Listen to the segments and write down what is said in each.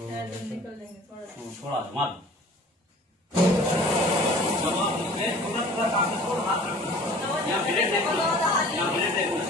थोड़ा हाथ रखना यहाँ ब्लेड देखो यहाँ ब्लेड देखो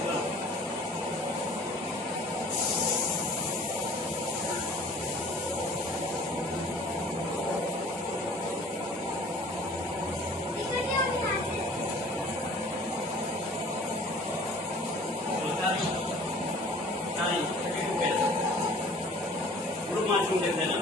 पाँच मिनट देना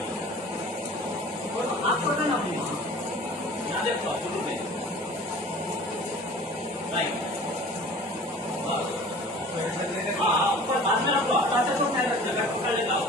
और आप पकड़ना अपने यहाँ देखो शुरू में ऊपर बाद में आपको आता है तो शायद जगह पकड़ लेता हो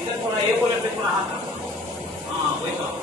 इधर थोड़ा ये बोले पे थोड़ा हाथ रखो हाँ। वही कहो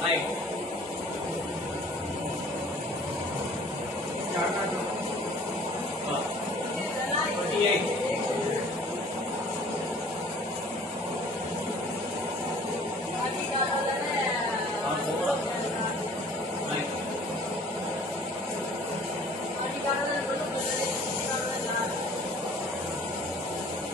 राइट चार का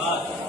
बात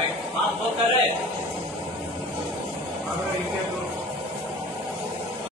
भाई माफ़ तो करे